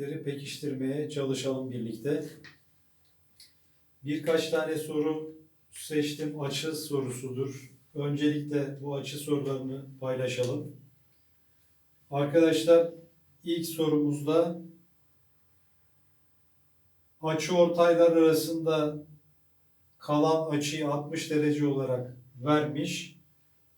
Leri pekiştirmeye çalışalım birlikte. Birkaç tane soru seçtim. Açı sorusudur. Öncelikle bu açı sorularını paylaşalım. Arkadaşlar ilk sorumuzda açı ortaylar arasında kalan açıyı 60 derece olarak vermiş.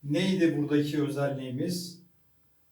Neydi buradaki özelliğimiz?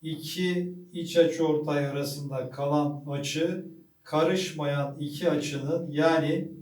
İki iç açı ortay arasında kalan açı karışmayan iki açının yani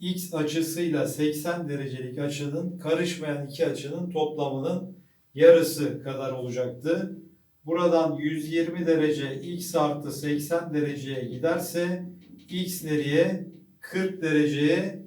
x açısıyla 80 derecelik açının karışmayan iki açının toplamının yarısı kadar olacaktı. Buradan 120 derece x artı 80 dereceye giderse x nereye? 40 dereceye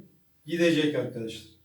gidecek arkadaşlar.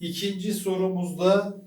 İkinci sorumuzda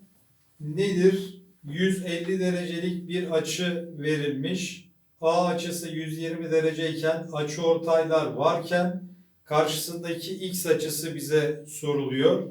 nedir? 150 derecelik bir açı verilmiş. A açısı 120 dereceyken açı ortaylar varken karşısındaki x açısı bize soruluyor.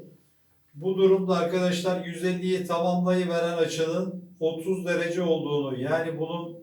Bu durumda arkadaşlar 150'yi tamamlayıveren açının 30 derece olduğunu yani bunun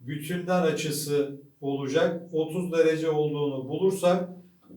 bütünden açısı olacak. 30 derece olduğunu bulursak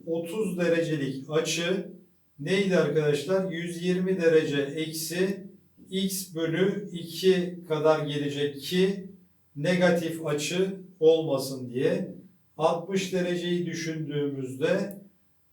30 derecelik açı neydi arkadaşlar? 120 derece eksi x bölü 2 kadar gelecek ki negatif açı olmasın diye 60 dereceyi düşündüğümüzde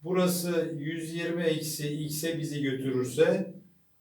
burası 120 eksi x'e bizi götürürse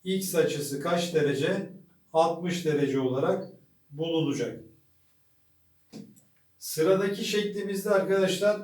x açısı kaç derece? 60 derece olarak bulunacak. Sıradaki şeklimizde arkadaşlar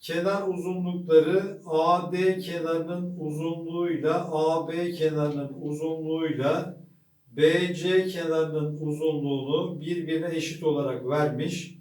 kenar uzunlukları AD kenarının uzunluğuyla AB kenarının uzunluğuyla BC kenarının uzunluğunu birbirine eşit olarak vermiş.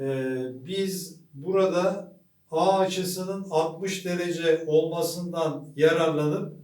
Ee, biz burada A açısının 60 derece olmasından yararlanıp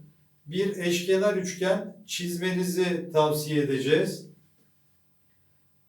bir eşkenar üçgen çizmenizi tavsiye edeceğiz.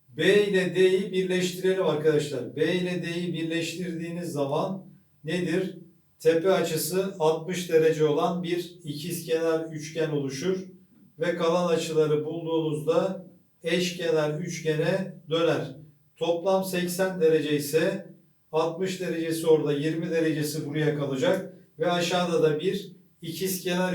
B ile D'yi birleştirelim arkadaşlar. B ile D'yi birleştirdiğiniz zaman nedir? Tepe açısı 60 derece olan bir ikizkenar üçgen oluşur ve kalan açıları bulduğunuzda eşkenar üçgene döner. Toplam 80 derece ise 60 derecesi orada 20 derecesi buraya kalacak ve aşağıda da bir ikizkenar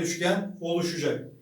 üçgen oluşacak.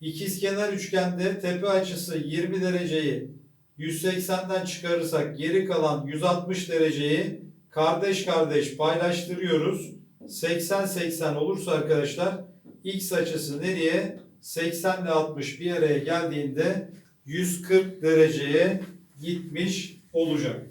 İkizkenar üçgende tepe açısı 20 dereceyi 180'den çıkarırsak geri kalan 160 dereceyi kardeş kardeş paylaştırıyoruz. 80-80 olursa arkadaşlar x açısı nereye? 80 ile 60 bir araya geldiğinde 140 dereceye gitmiş olacak.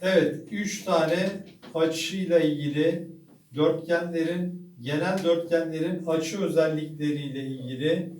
Evet, 3 tane açıyla ilgili dörtgenlerin genel dörtgenlerin açı özellikleriyle ilgili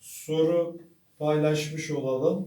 soru paylaşmış olalım.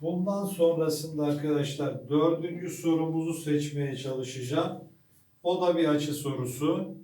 Bundan sonrasında arkadaşlar dördüncü sorumuzu seçmeye çalışacağım. O da bir açı sorusu.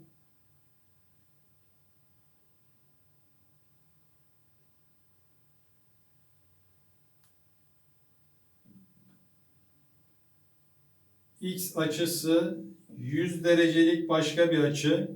X açısı 100 derecelik başka bir açı.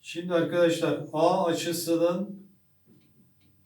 Şimdi arkadaşlar A açısının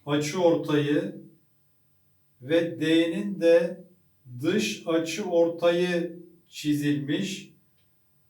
açı ortayı ve D'nin de dış açı ortayı çizilmiş.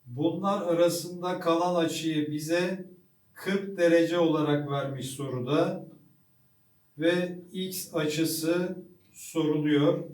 Bunlar arasında kalan açıyı bize 40 derece olarak vermiş soruda ve x açısı soruluyor.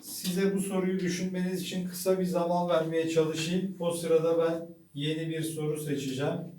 Size bu soruyu düşünmeniz için kısa bir zaman vermeye çalışayım. O sırada ben yeni bir soru seçeceğim.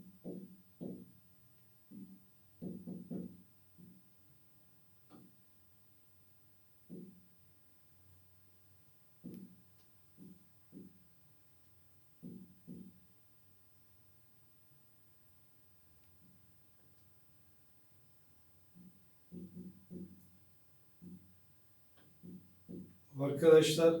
Arkadaşlar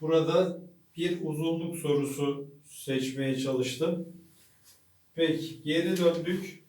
Burada bir uzunluk sorusu seçmeye çalıştım. Peki geri döndük.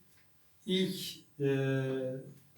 İlk e,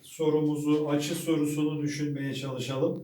sorumuzu, açı sorusunu düşünmeye çalışalım.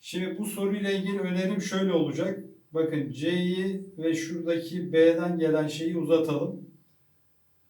Şimdi bu soruyla ilgili önerim şöyle olacak. Bakın C'yi ve şuradaki B'den gelen şeyi uzatalım.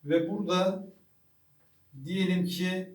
Ve burada diyelim ki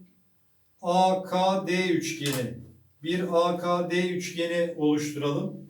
AKD üçgeni. Bir AKD üçgeni oluşturalım.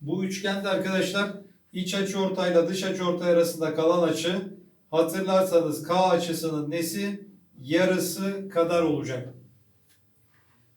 Bu üçgende arkadaşlar iç açıortayla dış açıortay arasında kalan açı hatırlarsanız K açısının nesi? Yarısı kadar olacak.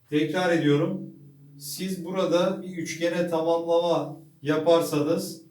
Tekrar ediyorum. Siz burada bir üçgene tamamlama yaparsanız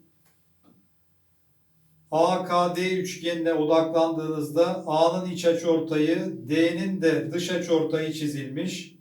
AKD üçgenine odaklandığınızda A'nın iç açıortayı, D'nin de dış açıortayı çizilmiş.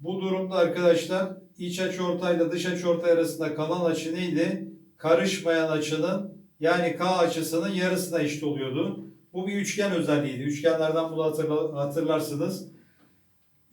Bu durumda arkadaşlar iç açıortayla dış açıortay arasında kalan açı neydi? Karışmayan açının yani K açısının yarısına eşit oluyordu. Bu bir üçgen özelliğiydi. Üçgenlerden bunu hatırla, hatırlarsınız.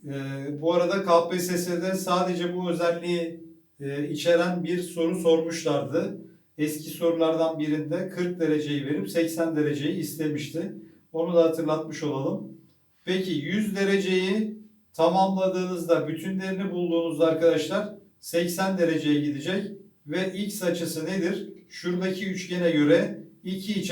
Ee, bu arada KPSS'de sadece bu özelliği e, içeren bir soru sormuşlardı. Eski sorulardan birinde 40 dereceyi verip 80 dereceyi istemişti. Onu da hatırlatmış olalım. Peki 100 dereceyi tamamladığınızda bütünlerini bulduğunuzda arkadaşlar 80 dereceye gidecek ve x açısı nedir? Şuradaki üçgene göre iki iç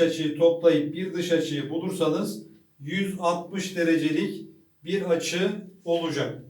açıyı toplayıp bir dış açıyı bulursanız 160 derecelik bir açı olacak.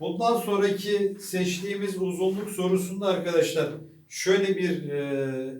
Bundan sonraki seçtiğimiz uzunluk sorusunda arkadaşlar şöyle bir e,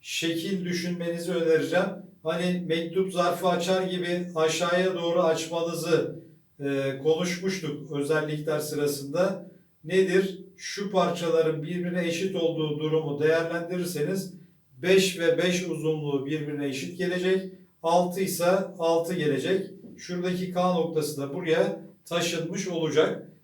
şekil düşünmenizi önereceğim. Hani mektup zarfı açar gibi aşağıya doğru açmanızı e, konuşmuştuk özellikler sırasında. Nedir? Şu parçaların birbirine eşit olduğu durumu değerlendirirseniz 5 ve 5 uzunluğu birbirine eşit gelecek. 6 ise 6 gelecek. Şuradaki K noktası da buraya taşınmış olacak.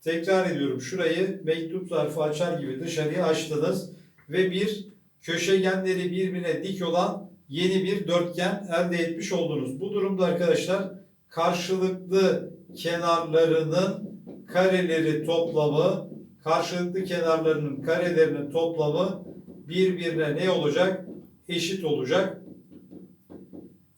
Tekrar ediyorum şurayı mektup zarfı açar gibi dışarıya açtınız ve bir köşegenleri birbirine dik olan yeni bir dörtgen elde etmiş oldunuz. Bu durumda arkadaşlar karşılıklı kenarlarının kareleri toplamı karşılıklı kenarlarının karelerinin toplamı birbirine ne olacak? Eşit olacak.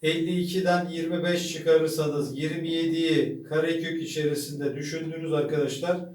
52'den 25 çıkarırsanız 27'yi karekök içerisinde düşündüğünüz arkadaşlar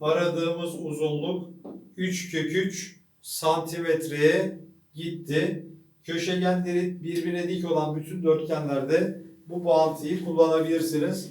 aradığımız uzunluk 3 kök 3 santimetreye gitti. Köşegenleri birbirine dik olan bütün dörtgenlerde bu bağıntıyı kullanabilirsiniz.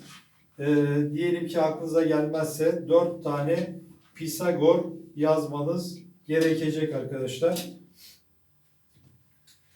Ee, diyelim ki aklınıza gelmezse 4 tane Pisagor yazmanız gerekecek arkadaşlar.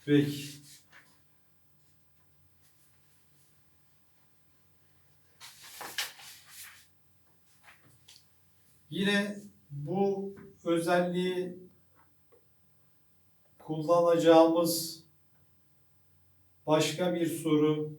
Peki. Yine bu özelliği kullanacağımız başka bir soru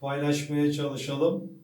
paylaşmaya çalışalım.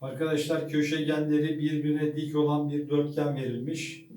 Arkadaşlar köşegenleri birbirine dik olan bir dörtgen verilmiş.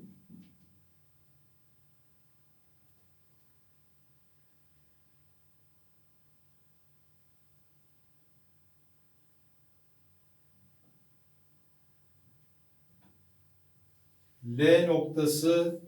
L noktası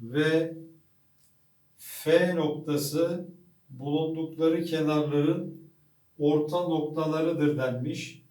ve F noktası bulundukları kenarların orta noktalarıdır denmiş.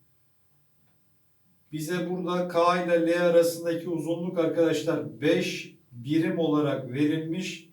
Bize burada K ile L arasındaki uzunluk arkadaşlar 5 birim olarak verilmiş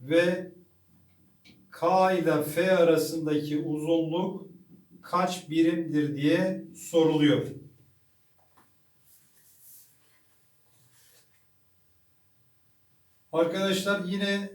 ve K ile F arasındaki uzunluk kaç birimdir diye soruluyor. Arkadaşlar yine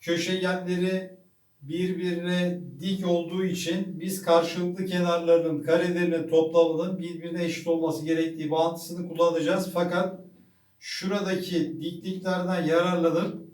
köşegenleri birbirine dik olduğu için biz karşılıklı kenarlarının karelerinin toplamının birbirine eşit olması gerektiği bağıntısını kullanacağız. Fakat şuradaki dikliklerden yararlanıp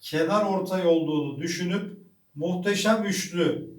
kenar ortay olduğunu düşünüp muhteşem üçlü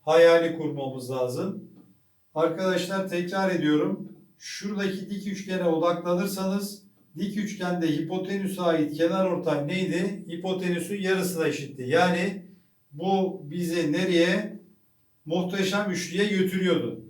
hayali kurmamız lazım. Arkadaşlar tekrar ediyorum. Şuradaki dik üçgene odaklanırsanız dik üçgende hipotenüse ait kenar ortay neydi? Hipotenüsün yarısına eşitti. Yani bu bizi nereye? Muhteşem üçlüye götürüyordu.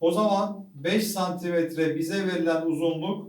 O zaman 5 santimetre bize verilen uzunluk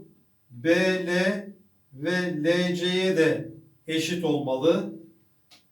BL ve LC'ye de eşit olmalı.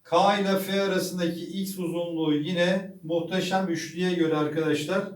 K ile F arasındaki X uzunluğu yine muhteşem üçlüye göre arkadaşlar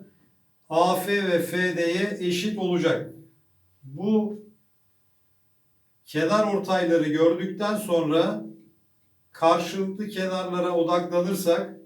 AF ve FD'ye eşit olacak. Bu kenar ortayları gördükten sonra karşılıklı kenarlara odaklanırsak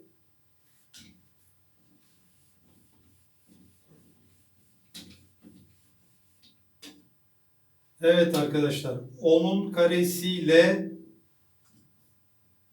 Evet arkadaşlar 10'un karesiyle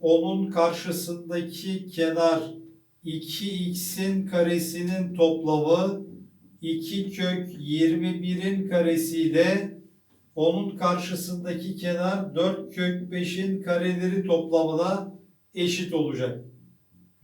10'un karşısındaki kenar 2x'in karesinin toplamı 2 kök 21'in karesiyle onun karşısındaki kenar 4 kök 5'in kareleri toplamına eşit olacak.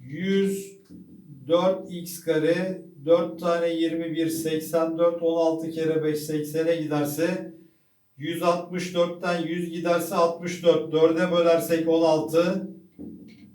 104x kare 4 tane 21 84 16 kere 5 80'e giderse 164'ten 100 giderse 64 4'e bölersek 16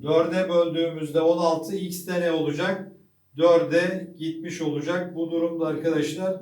4'e böldüğümüzde 16 x de ne olacak? 4'e gitmiş olacak. Bu durumda arkadaşlar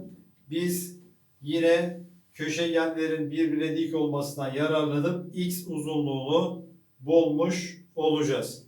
biz yine köşegenlerin birbirine dik olmasından yararlanıp x uzunluğunu bulmuş olacağız.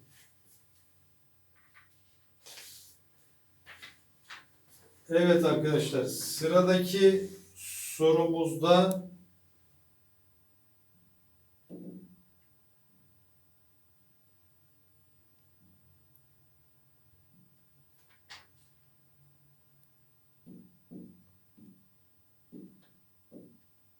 Evet arkadaşlar sıradaki sorumuzda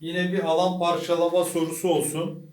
Yine bir alan parçalama sorusu olsun.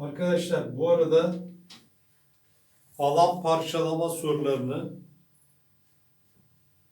Arkadaşlar bu arada alan parçalama sorularını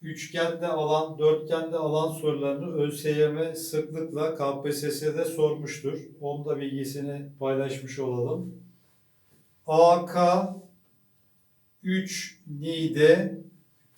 üçgende alan, dörtgende alan sorularını ÖSYM sıklıkla KPSS'de sormuştur. Onun da bilgisini paylaşmış olalım. AK 3 nide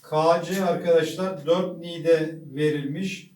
KC arkadaşlar 4 nide verilmiş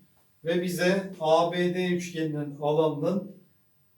ve bize ABD üçgeninin alanının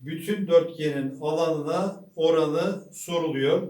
bütün dörtgenin alanına oranı soruluyor.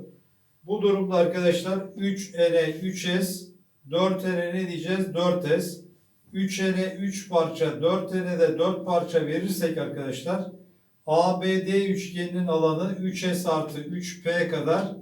Bu durumda arkadaşlar 3n'e 3s 4n'e ne diyeceğiz? 4s 3n'e 3 parça 4n'e de 4 parça verirsek arkadaşlar ABD üçgeninin alanı 3s artı 3p kadar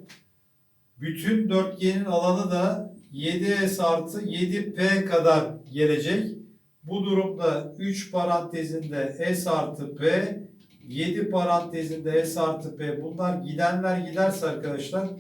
bütün dörtgenin alanı da 7s artı 7p kadar gelecek. Bu durumda 3 parantezinde s artı p 7 parantezinde S artı P bunlar gidenler giderse arkadaşlar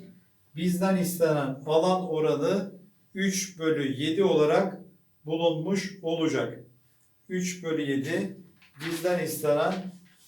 bizden istenen alan oranı 3 bölü 7 olarak bulunmuş olacak. 3 bölü 7 bizden istenen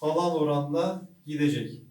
alan oranla gidecek.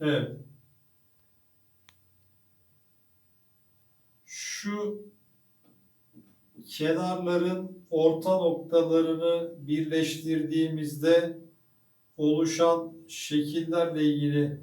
Evet. Şu kenarların orta noktalarını birleştirdiğimizde oluşan şekillerle ilgili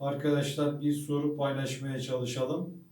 arkadaşlar bir soru paylaşmaya çalışalım.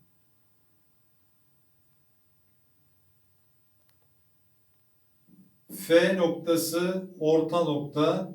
F noktası orta nokta,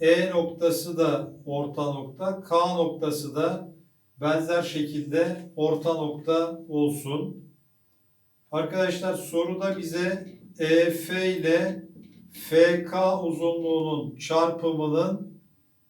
E noktası da orta nokta, K noktası da benzer şekilde orta nokta olsun. Arkadaşlar soruda bize EF ile FK uzunluğunun çarpımının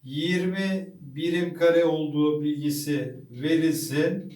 20 birim kare olduğu bilgisi verilsin.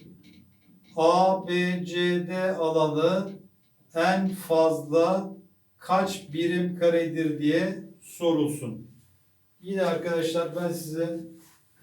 ABCD alanı en fazla kaç birim karedir diye sorulsun. Yine arkadaşlar ben size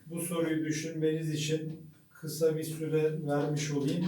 bu soruyu düşünmeniz için kısa bir süre vermiş olayım.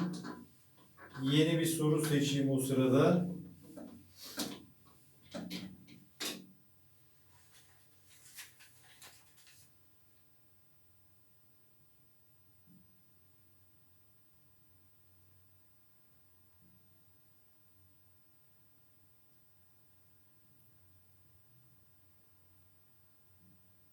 Yeni bir soru seçeyim o sırada.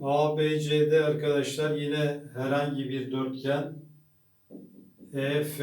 ABCD arkadaşlar yine herhangi bir dörtgen. EF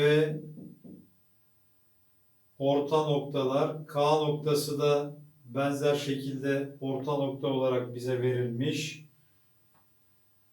orta noktalar. K noktası da benzer şekilde orta nokta olarak bize verilmiş.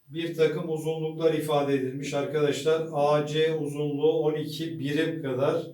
Bir takım uzunluklar ifade edilmiş arkadaşlar. AC uzunluğu 12 birim kadar.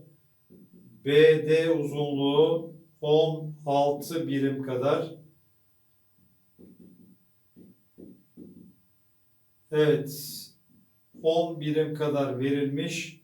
BD uzunluğu 16 birim kadar. Evet. 10 birim kadar verilmiş.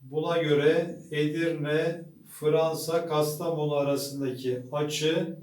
Buna göre Edirne, Fransa, Kastamonu arasındaki açı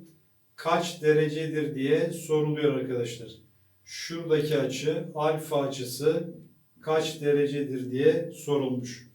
kaç derecedir diye soruluyor arkadaşlar. Şuradaki açı alfa açısı kaç derecedir diye sorulmuş.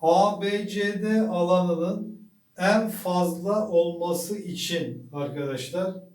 ABCD alanının en fazla olması için arkadaşlar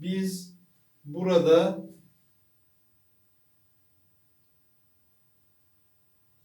biz burada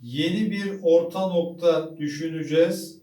yeni bir orta nokta düşüneceğiz.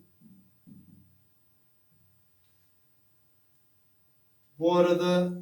Bu arada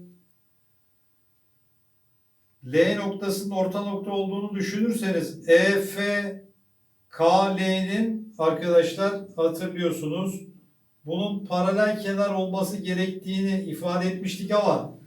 L noktasının orta nokta olduğunu düşünürseniz EF KL'nin arkadaşlar hatırlıyorsunuz bunun paralel kenar olması gerektiğini ifade etmiştik ama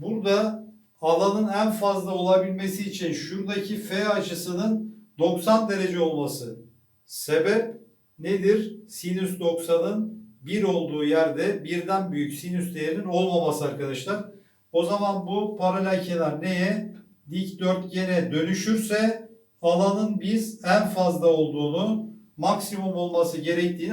burada alanın en fazla olabilmesi için şuradaki F açısının 90 derece olması. Sebep nedir? Sinüs 90'ın 1 olduğu yerde birden büyük sinüs değerinin olmaması arkadaşlar. O zaman bu paralel kenar neye? Dikdörtgene dönüşürse alanın biz en fazla olduğunu, maksimum olması gerektiğini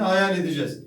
hayal edeceğiz.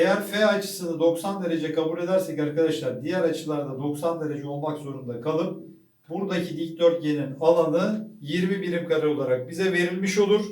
Eğer F açısını 90 derece kabul edersek arkadaşlar diğer açılarda 90 derece olmak zorunda kalıp buradaki dikdörtgenin alanı 20 birim kare olarak bize verilmiş olur.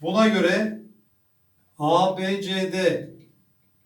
Buna göre ABCD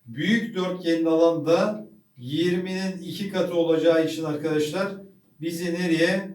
büyük dörtgenin alanı da 20'nin 2 katı olacağı için arkadaşlar bizi nereye?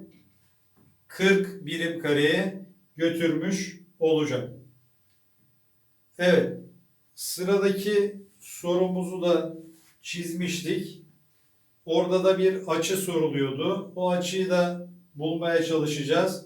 40 birim kareye götürmüş olacak. Evet. Sıradaki sorumuzu da çizmiştik. Orada da bir açı soruluyordu. O açıyı da bulmaya çalışacağız.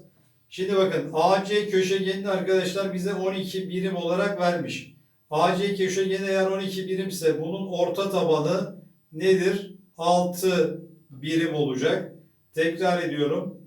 Şimdi bakın AC köşegenini arkadaşlar bize 12 birim olarak vermiş. AC köşegeni eğer 12 birimse bunun orta tabanı nedir? 6 birim olacak. Tekrar ediyorum.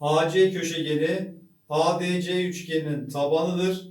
AC köşegeni ADC üçgeninin tabanıdır.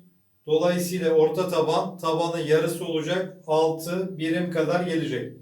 Dolayısıyla orta taban tabanın yarısı olacak. 6 birim kadar gelecek.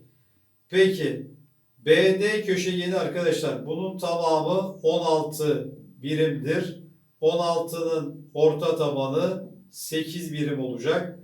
Peki BD köşegeni arkadaşlar bunun tamamı 16 birimdir. 16'nın orta tabanı 8 birim olacak.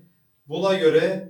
Buna göre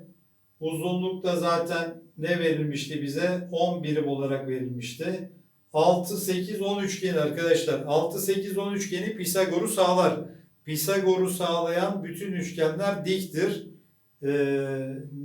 uzunlukta zaten ne verilmişti bize? 10 birim olarak verilmişti. 6, 8, 10 üçgeni arkadaşlar. 6, 8, 10 üçgeni Pisagor'u sağlar. Pisagor'u sağlayan bütün üçgenler diktir. Ee,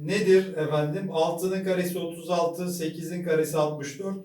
nedir efendim? 6'nın karesi 36, 8'in karesi 64.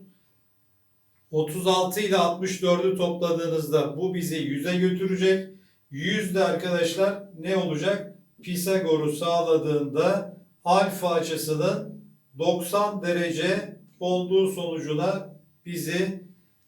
36 ile 64'ü topladığınızda bu bizi 100'e götürecek. 100 de arkadaşlar ne olacak? Pisagor'u sağladığında alfa açısının 90 derece olduğu sonucuna bizi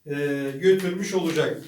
e, götürmüş olacak.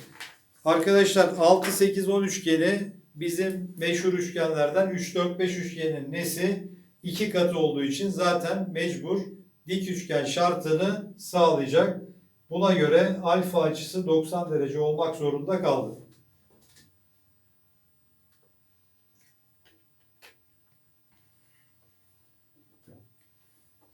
Arkadaşlar 6, 8, 10 üçgeni bizim meşhur üçgenlerden 3, 4, 5 üçgenin nesi? 2 katı olduğu için zaten mecbur dik üçgen şartını sağlayacak. Buna göre alfa açısı 90 derece olmak zorunda kaldı.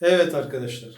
Evet arkadaşlar.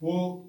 Bu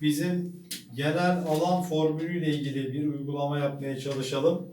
bizim genel alan formülüyle ilgili bir uygulama yapmaya çalışalım.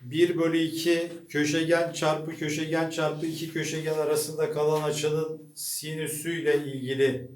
1 bölü 2 köşegen çarpı köşegen çarpı 2 köşegen arasında kalan açının sinüsüyle ilgili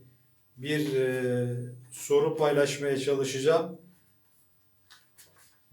bir e, soru paylaşmaya çalışacağım.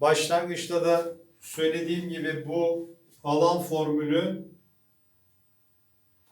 Başlangıçta da söylediğim gibi bu alan formülü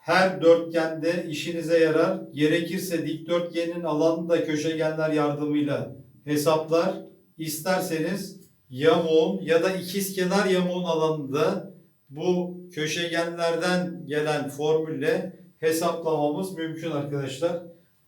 her dörtgende işinize yarar. Gerekirse dikdörtgenin alanını da köşegenler yardımıyla hesaplar. İsterseniz yamuğun ya da ikizkenar yamuğun alanında bu köşegenlerden gelen formülle hesaplamamız mümkün arkadaşlar.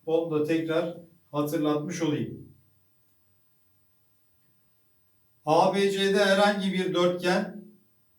Onu da tekrar hatırlatmış olayım. ABC'de herhangi bir dörtgen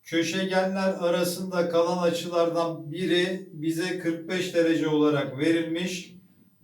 köşegenler arasında kalan açılardan biri bize 45 derece olarak verilmiş.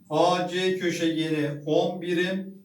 AC köşegeni 10 birim,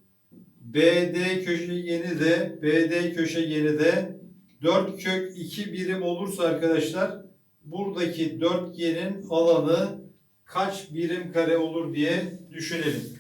BD köşegeni de BD köşegeni de 4 kök 2 birim olursa arkadaşlar buradaki dörtgenin alanı kaç birim kare olur diye düşünelim.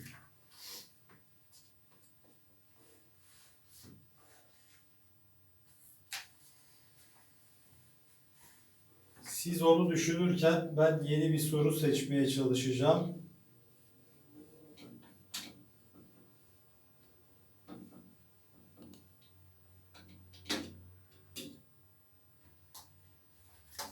Siz onu düşünürken ben yeni bir soru seçmeye çalışacağım.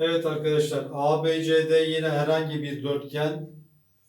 Evet arkadaşlar ABCD yine herhangi bir dörtgen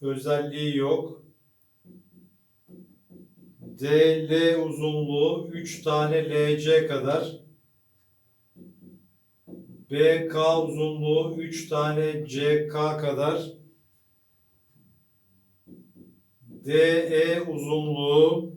özelliği yok. DL uzunluğu 3 tane LC kadar. BK uzunluğu 3 tane CK kadar. DE uzunluğu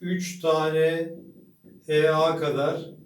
3 tane EA kadar.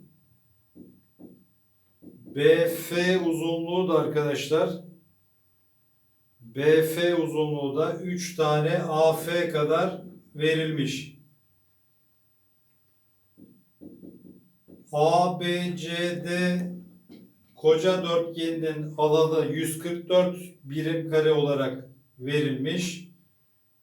BF uzunluğu da arkadaşlar BF uzunluğu da 3 tane AF kadar verilmiş. ABCD koca dörtgeninin alanı 144 birim kare olarak verilmiş.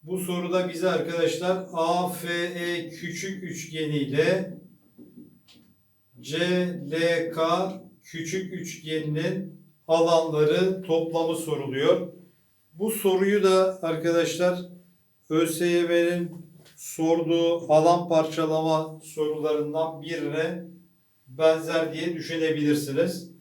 Bu soruda bize arkadaşlar AFE küçük üçgeni ile CLK küçük üçgeninin alanları toplamı soruluyor. Bu soruyu da arkadaşlar ÖSYM'nin sorduğu alan parçalama sorularından birine benzer diye düşünebilirsiniz.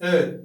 Evet.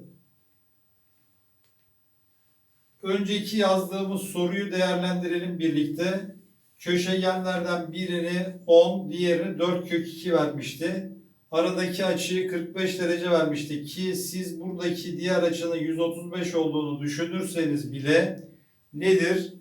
Önceki yazdığımız soruyu değerlendirelim birlikte. Köşegenlerden birini 10, diğerini 4 kök 2 vermişti. Aradaki açıyı 45 derece vermişti ki siz buradaki diğer açının 135 olduğunu düşünürseniz bile nedir?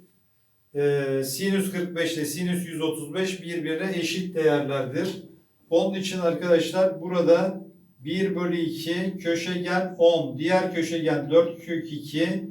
Ee, sinüs 45 ile sinüs 135 birbirine eşit değerlerdir. Onun için arkadaşlar burada 1 bölü 2 köşegen 10 diğer köşegen 4 kök 2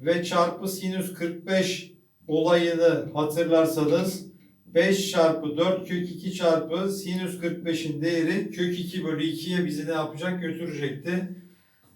ve çarpı sinüs 45 olayını hatırlarsanız 5 çarpı 4 kök 2 çarpı sinüs 45'in değeri kök 2 bölü 2'ye bizi ne yapacak götürecekti.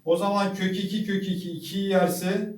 O zaman kök 2 kök 2 2'yi yerse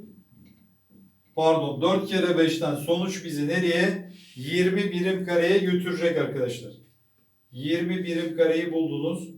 pardon 4 kere 5'ten sonuç bizi nereye? 20 birim kareye götürecek arkadaşlar. 20 birim kareyi buldunuz.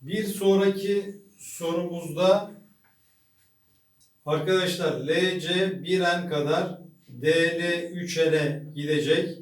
Bir sonraki sorumuzda arkadaşlar LC 1N kadar DL 3N'e gidecek.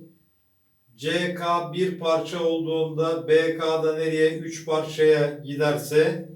CK bir parça olduğunda BK'da nereye 3 parçaya giderse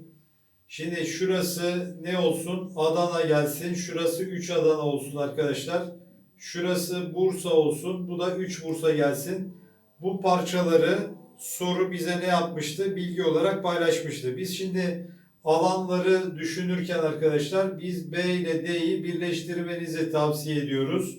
Şimdi şurası ne olsun? Adana gelsin. Şurası 3 Adana olsun arkadaşlar. Şurası Bursa olsun. Bu da 3 Bursa gelsin. Bu parçaları soru bize ne yapmıştı? Bilgi olarak paylaşmıştı. Biz şimdi alanları düşünürken arkadaşlar biz B ile D'yi birleştirmenizi tavsiye ediyoruz.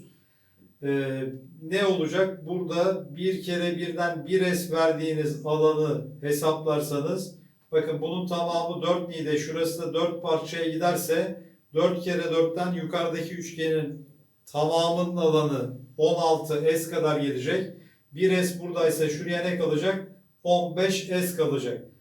Ee, ne olacak? Burada bir kere birden bir S verdiğiniz alanı hesaplarsanız bakın bunun tamamı 4 nide şurası da 4 parçaya giderse 4 kere 4'ten yukarıdaki üçgenin tamamının alanı 16 S kadar gelecek. 1 S buradaysa şuraya ne kalacak? 15 S kalacak.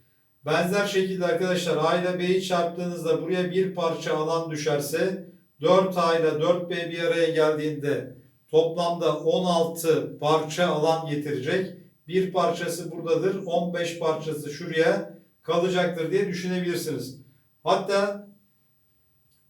Benzer şekilde arkadaşlar A ile B'yi çarptığınızda buraya bir parça alan düşerse 4A ile 4B bir araya geldiğinde toplamda 16 parça alan getirecek. Bir parçası buradadır. 15 parçası şuraya kalacaktır diye düşünebilirsiniz. Hatta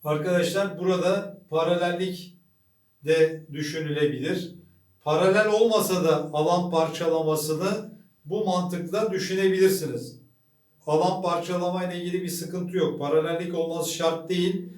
arkadaşlar burada paralellik de düşünülebilir. Paralel olmasa da alan parçalamasını bu mantıkla düşünebilirsiniz. Alan parçalama ile ilgili bir sıkıntı yok. Paralellik olması şart değil.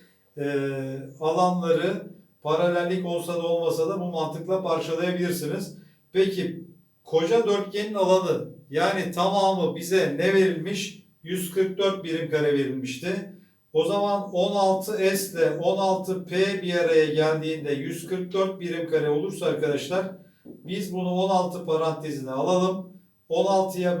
Ee, alanları paralellik olsa da olmasa da bu mantıkla parçalayabilirsiniz. Peki koca dörtgenin alanı yani tamamı bize ne verilmiş? 144 birim kare verilmişti. O zaman 16S ile 16P bir araya geldiğinde 144 birim kare olursa arkadaşlar biz bunu 16 parantezine alalım. 16'ya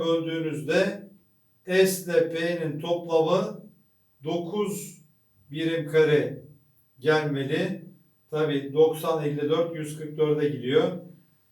böldüğünüzde S ile P'nin toplamı 9 birim kare gelmeli. Tabi 90, 54, 144'e gidiyor.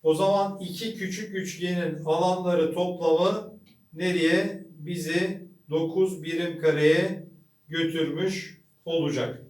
O zaman iki küçük üçgenin alanları toplamı nereye? Bizi 9 birim kareye götürmüş olacak.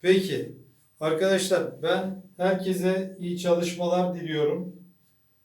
Peki arkadaşlar ben herkese iyi çalışmalar diliyorum.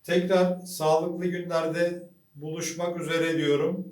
Tekrar sağlıklı günlerde buluşmak üzere diyorum.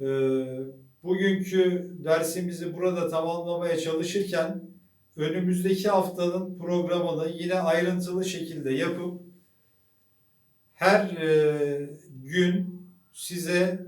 Ee, bugünkü dersimizi burada tamamlamaya çalışırken önümüzdeki haftanın programını yine ayrıntılı şekilde yapıp her e, gün size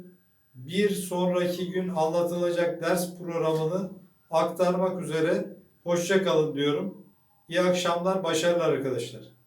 bir sonraki gün anlatılacak ders programını aktarmak üzere hoşça kalın diyorum. İyi akşamlar, başarılar arkadaşlar.